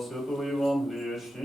Святого Євангелія ще.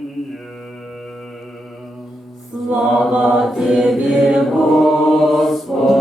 Слава Тебе, Господи,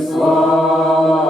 слава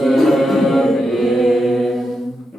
Тобі.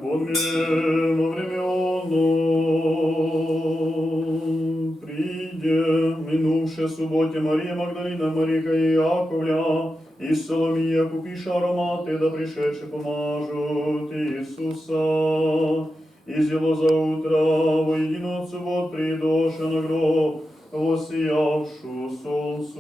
Вон мирно времен прийде, минувши суботі Марія Магдалина, Маріка и Яковля, і Соломія купіша аромати, да пришедши помажуть Ісуса. И зело за утро, воедино от суббот придоша на гроб, воссиявшу солнцу.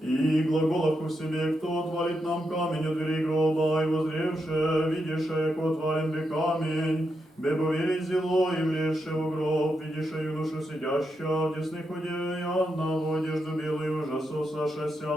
И глаголах у себе, кто отвалит нам камень от двери гроба, и возревше, видише, яко отвален бы камень, бебо вери зело, и влезше в гроб, видише юношу сидяща, в десных одеянна, в одежду белую ужасосашася.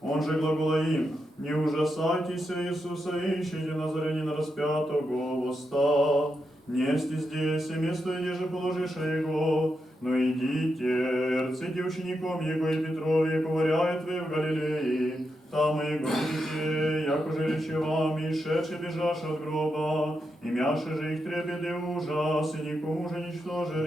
Он же глагола им, не ужасайтесь Иисуса, ищите Назарянина распятого воста. Нести здесь, и место, где же положишь его, но идите, рците учеником Его и Петров, и говоряет вы в Галилее, там и говорите, як уже речи вам, и шедши бежашь от гроба, и мяши же их трепет ужас, и никому же ничто же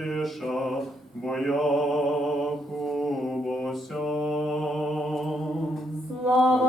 реша, боя